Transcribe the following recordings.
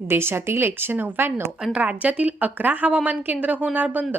देशातील एकशे नव्याण्णव आणि राज्यातील अकरा हवामान केंद्र होणार बंद.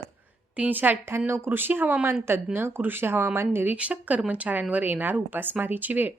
तीनशे अठ्ठ्याण्णव कृषी हवामान तज्ज्ञ कृषी हवामान निरीक्षक कर्मचाऱ्यांवर येणार उपासमारीची वेळ.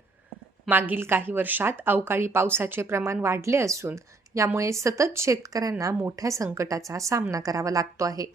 मागील काही वर्षात अवकाळी पावसाचे प्रमाण वाढले असून यामुळे सतत शेतकऱ्यांना मोठ्या संकटाचा सामना करावा लागतो आहे.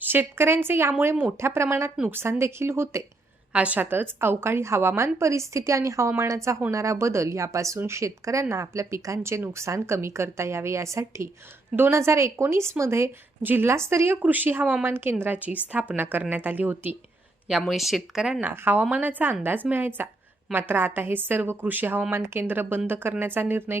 शेतकऱ्यांचे यामुळे मोठ्या प्रमाणात नुकसान देखील होते. अशातच अवकाळी हवामान परिस्थिती आणि हवामानाचा होणारा बदल यापासून शेतकऱ्यांना आपल्या पिकांचे नुकसान कमी करता यावे यासाठी दोन हजार एकोणीसमध्ये जिल्हास्तरीय कृषी हवामान केंद्राची स्थापना करण्यात आली होती. यामुळे शेतकऱ्यांना हवामानाचा अंदाज मिळायचा. मात्र आता हे सर्व कृषी हवामान केंद्र बंद करण्याचा निर्णय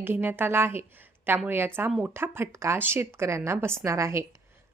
घेण्यात आला आहे. त्यामुळे याचा मोठा फटका शेतकऱ्यांना बसणार आहे.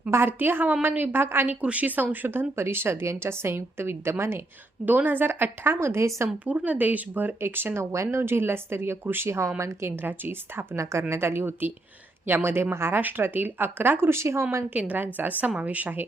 भारतीय हवामान विभाग आणि कृषी संशोधन परिषद यांच्या संयुक्त विद्यमाने दोन हजार अठरामध्ये संपूर्ण देशभर एकशे नव्याण्णव जिल्हास्तरीय कृषी हवामान केंद्राची स्थापना करण्यात आली होती. यामध्ये महाराष्ट्रातील अकरा कृषी हवामान केंद्रांचा समावेश आहे.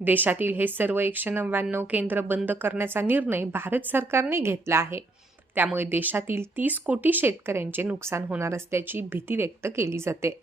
देशातील हे सर्व एकशे नव्याण्णव केंद्र बंद करण्याचा निर्णय भारत सरकारने घेतला आहे. त्यामुळे देशातील तीस कोटी शेतकऱ्यांचे नुकसान होणार असल्याची भीती व्यक्त केली जाते.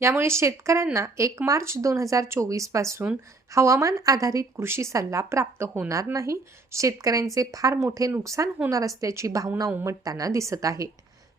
यामुळे शेतकऱ्यांना एक मार्च दोन हजार चोवीसपासून हवामान आधारित कृषी सल्ला प्राप्त होणार नाही. शेतकऱ्यांचे फार मोठे नुकसान होणार असल्याची भावना उमटताना दिसत आहे.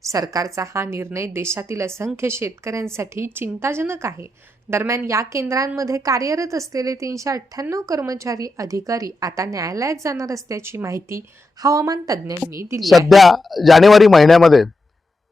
सरकारचा हा निर्णय देशातील असंख्य शेतकऱ्यांसाठी चिंताजनक आहे. दरम्यान या केंद्रांमध्ये कार्यरत असलेले तीनशे अठ्ठ्याण्णव कर्मचारी अधिकारी आता न्यायालयात जाणार असल्याची माहिती हवामान तज्ज्ञांनी दिली सध्या जानेवारी महिन्यामध्ये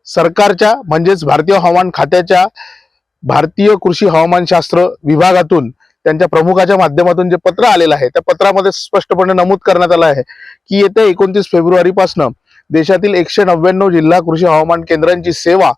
सरकारच्या म्हणजेच भारतीय हवामान खात्याच्या भारतीय कृषी हवामानशास्त्र विभागातून त्यांच्या प्रमुखाच्या माध्यमातून जे पत्र आलेलं आहे त्या पत्रामध्ये स्पष्टपणे नमूद करण्यात आलं आहे की येत्या एकोणतीस फेब्रुवारीपासून देशातील एकशे नव्याण्णव जिल्हा कृषी हवामान केंद्रांची सेवा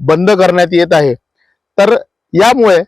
बंद करण्यात येत आहे. तर यामुळे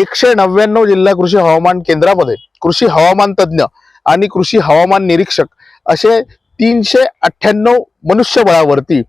एकशे नव्याण्णव जिल्हा कृषी हवामान केंद्रामध्ये कृषी हवामान तज्ज्ञ आणि कृषी हवामान निरीक्षक असे तीनशे अठ्ठ्याण्णव मनुष्यबळावरती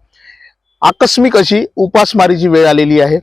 आकस्मिक अशी उपासमारीची वेळ आलेली आहे.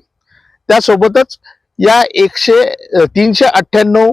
त्यासोबतच या एकशे तीनशे अठ्ठ्याण्णव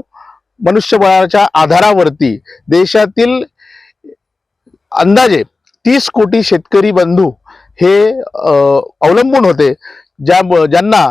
मनुष्यबळाच्या आधारावरती देशातील अंदाजे तीस कोटी शेतकरी बंधू हे अवलंबून होते. ज्या ज्यांना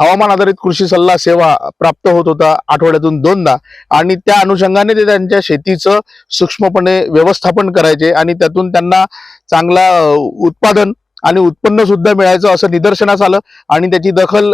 हवामान आधारित कृषी सल्ला सेवा प्राप्त होत होता आठवड्यातून दोनदा आणि त्या अनुषंगाने ते त्यांच्या शेतीचं सूक्ष्मपणे व्यवस्थापन करायचे आणि त्यातून त्यांना चांगला उत्पादन आणि उत्पन्न सुद्धा मिळायचं असं निदर्शनास आलं आणि त्याची दखल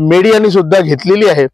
मीडियाने सुद्धा घेतलेली आहे.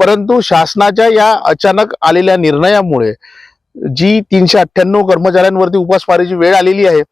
परंतु शासनाच्या या अचानक आलेल्या निर्णयामुळे जी तीनशे अठ्ठ्याण्णव कर्मचाऱ्यांवरती उपासमारीची वेळ आलेली आहे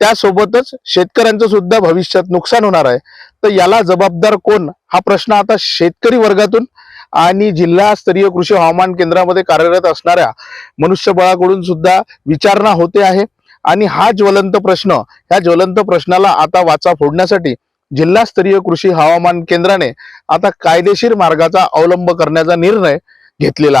त्यासोबतच शेतकऱ्यांचं सुद्धा भविष्यात नुकसान होणार आहे. तर याला जबाबदार कोण? हा प्रश्न आता शेतकरी वर्गातून आणि जिल्हास्तरीय कृषी हवामान केंद्रामध्ये कार्यरत असणाऱ्या मनुष्यबळाकडून सुद्धा विचारणा होते आहे. आणि हा ज्वलंत प्रश्न ह्या ज्वलंत प्रश्नाला आता वाचा फोडण्यासाठी जिल्हास्तरीय कृषी हवामान केंद्राने आता कायदेशीर मार्गाचा अवलंब करण्याचा निर्णय घेतलेला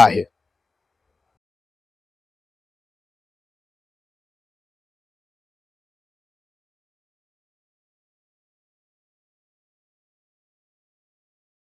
आहे.